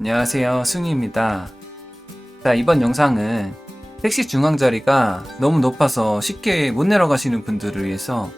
안녕하세요. 승희입니다. 자 이번 영상은 택시 중앙자리가 너무 높아서 쉽게 못 내려가시는 분들을 위해서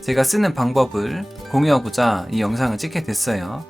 제가 쓰는 방법을 공유하고자 이 영상을 찍게 됐어요.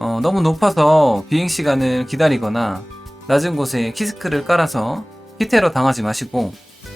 어, 너무 높아서 비행시간을 기다리거나 낮은 곳에 키스크를 깔아서 히테러 당하지 마시고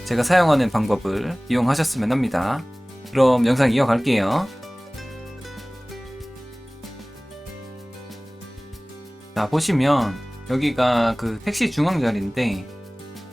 제가 사용하는 방법을 이용하셨으면 합니다. 그럼 영상 이어갈게요 자 보시면 여기가 그 택시 중앙 자리인데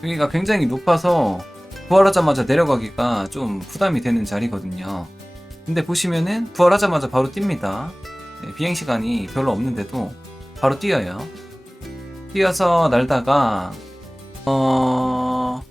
여기가 굉장히 높아서 부활하자마자 내려가기가 좀 부담이 되는 자리거든요. 근데 보시면은 부활하자마자 바로 뜁니다. 네, 비행시간이 별로 없는데도 바로 뛰어요. 뛰어서 날다가 어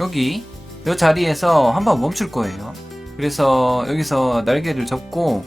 여기 이 자리에서 한번 멈출 거예요. 그래서 여기서 날개를 접고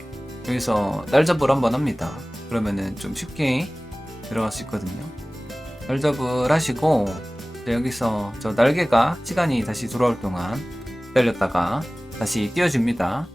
여기서 날잡을 한번 합니다 그러면은 좀 쉽게 들어갈 수 있거든요. 날잡을 하시고 이제 여기서 저 날개가 시간이 다시 돌아올 동안 기다렸다가 다시 띄워줍니다.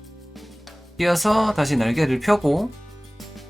띄어서 다시 날개를 펴고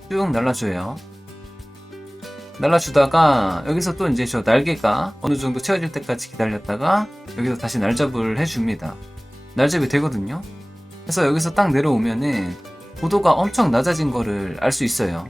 쭉 날라줘요. 날라주다가 여기서 또 이제 저 날개가 어느 정도 채워질 때까지 기다렸다가 여기서 다시 날잡을 해줍니다. 날잡이 되거든요. 그래서 여기서 딱 내려오면은 고도가 엄청 낮아진 거를 알 수 있어요.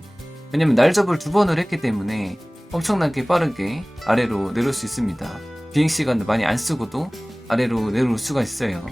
왜냐면 날잡을 두 번을 했기 때문에 엄청나게 빠르게 아래로 내려올 수 있습니다. 비행 시간도 많이 안 쓰고도 아래로 내려올 수가 있어요.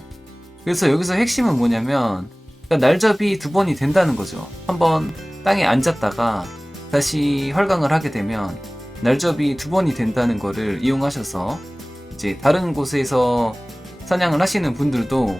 그래서 여기서 핵심은 뭐냐면 일단 날잡이 두 번이 된다는 거죠. 한 번 땅에 앉았다가 다시 활강을 하게 되면 날잡이 두 번이 된다는 거를 이용하셔서 이제 다른 곳에서 사냥을 하시는 분들도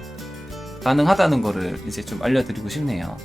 가능하다는 거를 이제 좀 알려드리고 싶네요.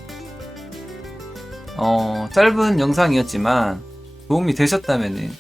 어, 짧은 영상이었지만 도움이 되셨다면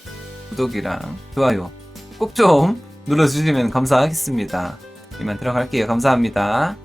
구독이랑 좋아요 꼭 좀 눌러주시면 감사하겠습니다. 이만 들어갈게요. 감사합니다.